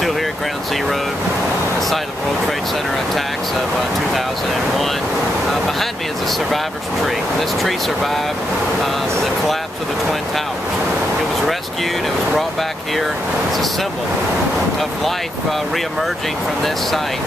still here at Ground Zero, the site of the World Trade Center attacks of uh, 2001. Uh, behind me is a survivor's tree. This tree survived uh, the collapse of the Twin Towers. It was rescued, it was brought back here. It's a symbol of life uh, re-emerging from this site.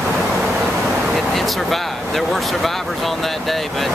It, it survived. There were survivors on that day, but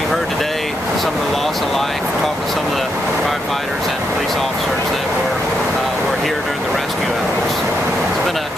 we heard today some of the loss of life, talked with some of the firefighters and police officers that were, uh, were here during the rescue efforts. It's been a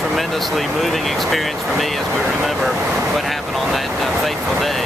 tremendously moving experience for me as we remember what happened on that uh, fateful day.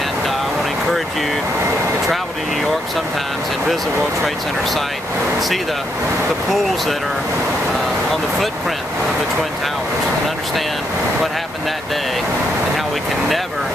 And uh, I want to encourage you to travel to New York sometimes and visit the World Trade Center site, see the, the pools that are uh, on the footprint of the Twin Towers, and understand what happened that day and how we can never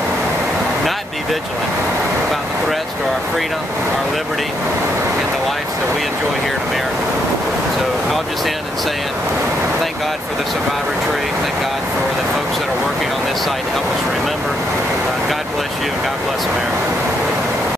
not be vigilant about the threats to our freedom, our liberty, and the life that we enjoy here in America. So I'll just end in saying God for the Survivor Tree.